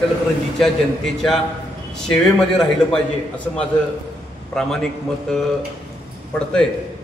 इचलकरंजीच्या जनतेच्या सेवेमध्ये राहिलं पाहिजे असं माझं प्रामाणिक मत पडतं आहे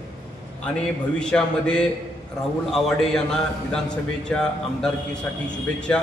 आणि भविष्यामध्ये राहुल आवाडे यांना विधानसभेच्या आमदारकीसाठी शुभेच्छा.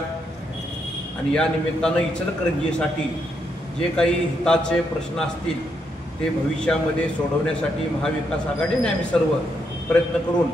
आणि या निमित्तानं इचलकरंजीसाठी जे काही हिताचे प्रश्न असतील ते भविष्यामध्ये सोडवण्यासाठी महाविकास आघाडीने आम्ही सर्व प्रयत्न करून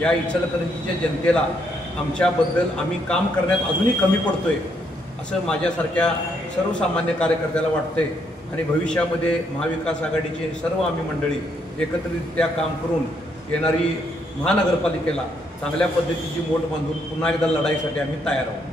या इचलकरंजीच्या जनतेला आमच्याबद्दल आम्ही काम करण्यात अजूनही कमी पडतो आहे असं माझ्यासारख्या सर्वसामान्य कार्यकर्त्याला वाटते आणि भविष्यामध्ये महाविकास आघाडीचे सर्व आम्ही मंडळी एकत्रितरित्या काम करून येणारी महानगरपालिकेला चांगल्या पद्धतीची मोठ बांधून पुन्हा एकदा लढाईसाठी आम्ही तयार आहोत.